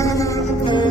Música